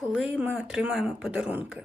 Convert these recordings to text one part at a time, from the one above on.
коли ми отримаємо подарунки.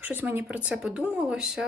Щось мені про це подумалося.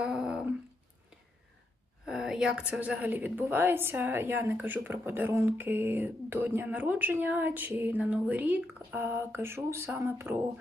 Е, Як це взагалі відбувається? Я не кажу про подарунки до дня народження чи на Новий рік, а кажу саме про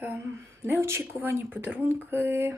ем, неочікувані подарунки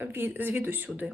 від, звідусюди.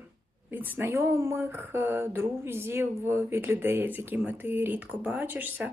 Від знайомих, е, друзів, від людей, з якими ти рідко бачишся.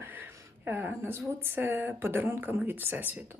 Е, Назву це подарунками від Всесвіту.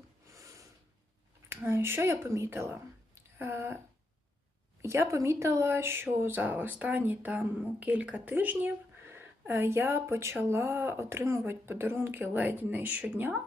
Е, Що я помітила? Е, Я помітила, що за останні там кілька тижнів я почала отримувати подарунки ледь не щодня.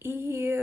І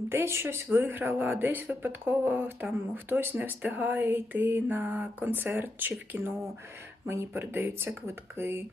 десь щось виграла, десь випадково там хтось не встигає йти на концерт чи в кіно, мені передаються квитки.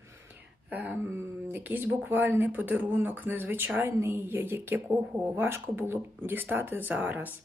Ем, якийсь буквальний подарунок, незвичайний, якого важко було б дістати зараз.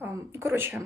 Ем, коротше,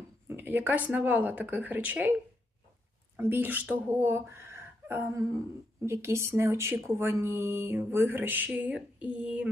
якась навала таких речей. Більш того, ем, якісь неочікувані виграші. І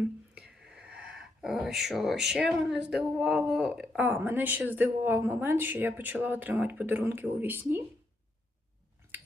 е, що ще мене здивувало? А, мене ще здивував момент, що я почала отримати подарунки у вісні.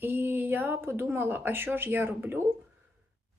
І я подумала, а що ж я роблю?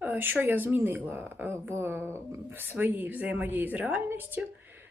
Е, Що я змінила е, в, в своїй взаємодії з реальністю?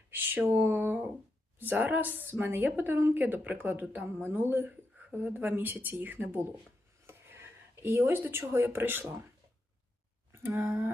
Що зараз в мене є подарунки, до прикладу, там минулих е, два місяці їх не було. І ось до чого я прийшла.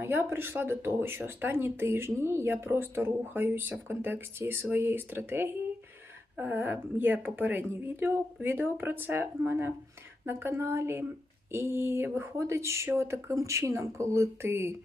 Я прийшла до того, що останні тижні я просто рухаюся в контексті своєї стратегії. Є попереднє відео, відео про це у мене на каналі. І виходить, що таким чином, коли ти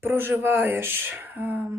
проживаєш е,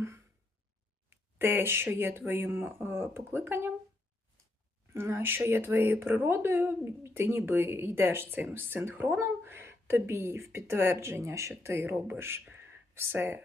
те, що є твоїм е, покликанням, е, що є твоєю природою, ти ніби йдеш цим синхроном, тобі в підтвердження, що ти робиш все,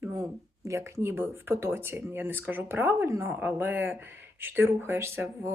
ну, як ніби в потоці, я не скажу правильно, але що ти рухаєшся в,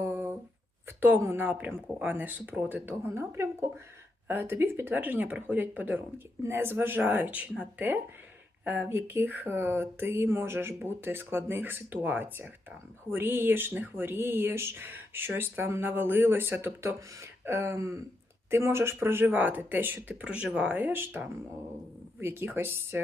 в тому напрямку, а не супроти того напрямку, е, тобі в підтвердження приходять подарунки, незважаючи на те, е, в яких е, ти можеш бути в складних ситуаціях. Там хворієш, не хворієш, щось там навалилося. Тобто ем, ти можеш проживати те, що ти проживаєш, там в якихось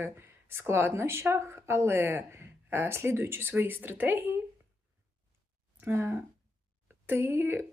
складнощах, але слідуючи своїй стратегії, ти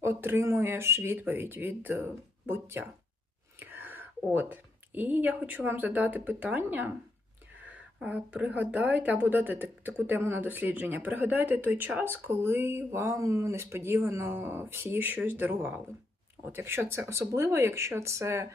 отримуєш відповідь від е, буття. От. І я хочу вам задати питання. Пригадайте, або дати так- таку тему на дослідження. Пригадайте той час, коли вам несподівано всі щось дарували. От, якщо це особливо, якщо це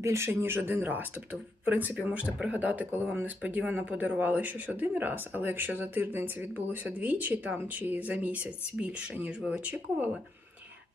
більше, ніж один раз. Тобто, в принципі, можете пригадати, коли вам несподівано подарували щось один раз, але якщо за тиждень це відбулося двічі там, чи за місяць більше, ніж ви очікували,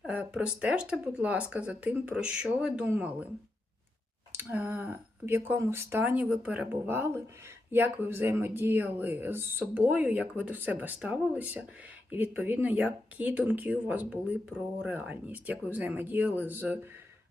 е, простежте, будь ласка, за тим, про що ви думали, е, в якому стані ви перебували, як ви взаємодіяли з собою, як ви до себе ставилися, і, відповідно, які думки у вас були про реальність, як ви взаємодіяли з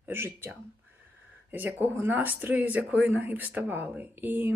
життям, з якого настрою, з якої ноги вставали. І,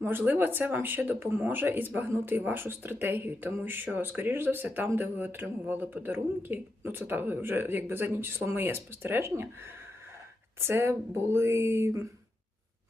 можливо, це вам ще допоможе і збагнути вашу стратегію, тому що, скоріш за все, там, де ви отримували подарунки, ну це там вже якби заднє число моє спостереження, це були.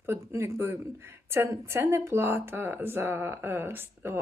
ну, Якби, це, це не плата за, е,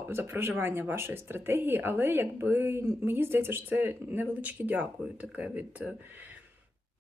за проживання вашої стратегії, але якби мені здається, що це невеличке дякую, таке від е,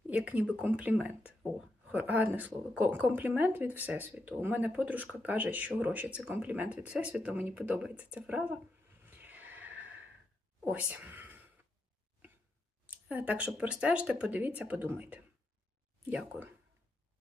як ніби комплімент. О, гарне слово. Комплімент від Всесвіту. У мене подружка каже, що гроші це комплімент від Всесвіту. Мені подобається ця фраза. Ось. Е, Так що простежте, подивіться, подумайте. Дякую.